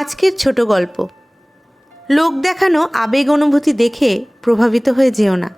আজকের ছোট গল্প। লোক দেখানো আবেগ অনুভূতি দেখে প্রভাবিত হয়ে যেও না।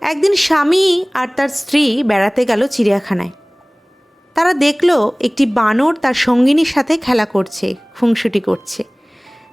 একদিন স্বামী আর তার স্ত্রী বেড়াতে গেল চিড়িয়াখানায়। তারা দেখল একটি বানর তার সঙ্গিনীর সাথে খেলা করছে, খুংসুটি করছে।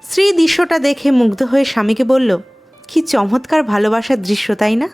স্ত্রী দৃশ্যটা দেখে মুগ্ধ হয়ে স্বামীকে বলল, কি চমৎকার ভালোবাসার দৃশ্য, তাই না?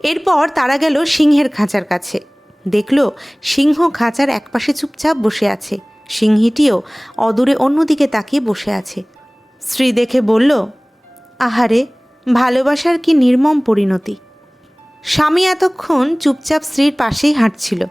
এরপর তারা গেল সিংহের খাঁচার কাছে। দেখল সিংহ খাঁচার একপাশে চুপচাপ বসে আছে। সিংহীটিও অদূরে অন্যদিকে তাকিয়ে বসে আছে। স্ত্রী দেখে বলল, আহারে, ভালোবাসার কি নির্মম পরিণতি? স্বামী এতক্ষণ চুপচাপ স্ত্রীর পাশেই হাঁটছিল।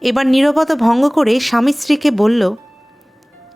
এবার নীরবতা ভঙ্গ করে স্বামী স্ত্রীকে বলল,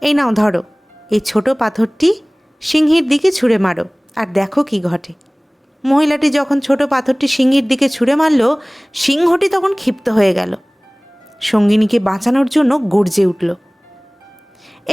এই নাও ধরো, এই ছোট পাথরটি সিংহীর দিকে ছুঁড়ে মারো আর দেখো কি ঘটে। মহিলাটি যখন ছোট পাথরটি সিংহীর দিকে ছুঁড়ে মারল, সিংহটি তখন ক্ষিপ্ত হয়ে গেল। সঙ্গিনীকে বাঁচানোর জন্য গর্জে উঠল।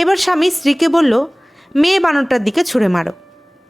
এবার স্বামী স্ত্রীকে বলল, মেয়ে বানরটার দিকে ছুঁড়ে মারো।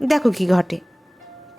দেখো কি ঘটে।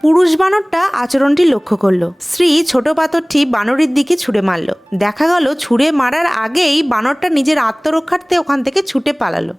পুরুষ বানরটা আচরণটি লক্ষ্য করল। স্ত্রী ছোট পাথরটি বানরের দিকে ছুঁড়ে মারল। দেখা গেল, ছুঁড়ে মারার আগেই বানরটা নিজের আত্মরক্ষার্থে ওখান থেকে ছুটে পালালো।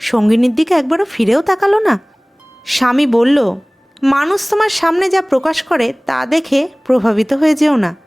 সঙ্গিনীর দিকে একবারও ফিরেও তাকালো না। স্বামী বলল, মানুষ তোমার সামনে যা প্রকাশ করে তা দেখে প্রভাবিত হয়ে যেও না।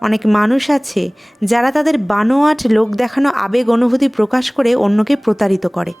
অনেক মানুষ আছে যারা তাদের বানোয়াট লোক দেখানো আবেগ অনুভূতি প্রকাশ করে অন্যকে প্রতারিত করে।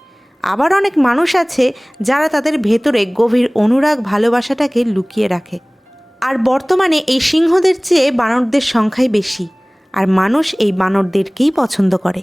আবার অনেক মানুষ আছে যারা তাদের ভেতরে গভীর অনুরাগ ভালোবাসাটাকে লুকিয়ে রাখে। আর বর্তমানে এই সিংহদের চেয়ে বানরদের সংখ্যাই বেশি। আর মানুষ এই বানরদেরকেই পছন্দ করে।